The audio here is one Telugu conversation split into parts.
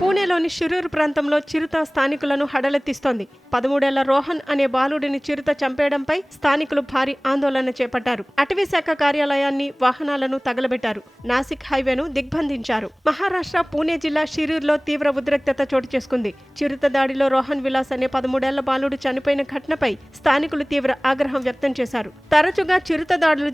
పూణేలోని షిరూర్ ప్రాంతంలో చిరుత స్థానికులను హడలెత్తిస్తోంది. పదమూడేళ్ళ రోహన్ అనే బాలుడిని చిరుత చంపేయడంపై స్థానికులు భారీ ఆందోళన చేపట్టారు. అటవీ శాఖ కార్యాలయాన్ని వాహనాలను తగలబెట్టారు. నాసిక్ హైవేను దిగ్బంధించారు. మహారాష్ట్ర పూణే జిల్లా షిరూర్లో తీవ్ర ఉద్రిక్తత చోటు చేసుకుంది. చిరుత దాడిలో రోహన్ విలాస్ అనే పదమూడేళ్ళ బాలుడు చనిపోయిన ఘటనపై స్థానికులు తీవ్ర ఆగ్రహం వ్యక్తం చేశారు. తరచుగా చిరుత దాడులు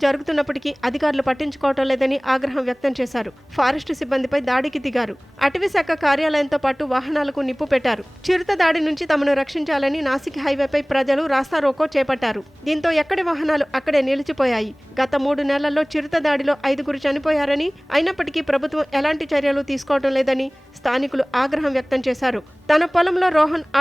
జరుగుతున్నప్పటికీ అధికారులు పట్టించుకోవటం లేదని ఆగ్రహం వ్యక్తం చేశారు. ఫారెస్టు సిబ్బందిపై దాడికి దిగారు. అటవీ శాఖ కార్యాలయంతో పాటు వాహనాలకు నిప్పు పెట్టారు. చిరుత దాడి నుంచి తమను రక్షించాలని నాసిక్ హైవేపై ప్రజలు రాస్తారోకో చేపట్టారు. దీంతో ఎక్కడి వాహనాలు అక్కడే నిలిచిపోయాయి. గత మూడు నెలల్లో చిరుత దాడిలో ఐదుగురు చనిపోయారని అయినప్పటికీ ప్రభుత్వం ఎలాంటి చర్యలు తీసుకోవడం లేదని స్థానికులు ఆగ్రహం వ్యక్తం చేశారు. తన పొలంలో రోహన్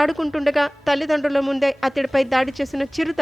ఆడుకుంటుండగా తల్లిదండ్రుల ముందే అతడిపై దాడి చేసిన చిరుత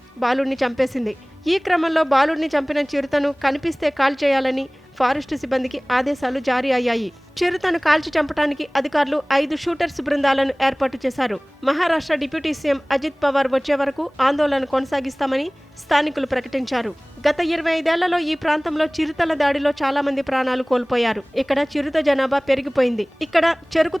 బాలుడిని చంపేసింది. ఈ క్రమంలో బాలుడిని చంపిన చిరుతను కనిపిస్తే కాల్ చేయాలని ఫారెస్టు సిబ్బందికి ఆదేశాలు జారీ అయ్యాయి. చిరుతను కాల్చి చంపడానికి అధికారులు ఐదు షూటర్స్ బృందాలను ఏర్పాటు చేశారు. మహారాష్ట్ర డిప్యూటీ సీఎం అజిత్ పవార్ వచ్చే వరకు ఆందోళన కొనసాగిస్తామని స్థానికులు ప్రకటించారు. గత ఇరవై ఐదేళ్ళలో ఈ ప్రాంతంలో చిరుతల దాడిలో చాలా మంది ప్రాణాలు కోల్పోయారు. ఇక్కడ చిరుత జనాభా పెరిగిపోయింది. ఇక్కడ చెరుకు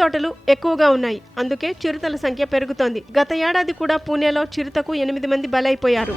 తోటలు ఎక్కువగా ఉన్నాయి. అందుకే చిరుతల సంఖ్య పెరుగుతోంది. గత ఏడాది కూడా పూణేలో చిరుతకు ఎనిమిది మంది బలైపోయారు.